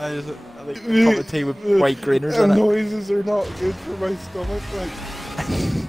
I just I think a cup of tea with white grainers The it. noises are not good for my stomach. Like,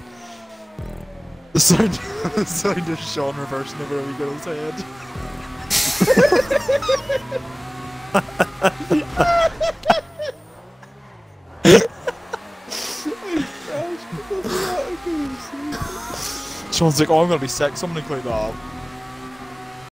The sound, the sound of Sean reversing over a girl's head. Sean's like, oh, I'm gonna be sick. Someone include that.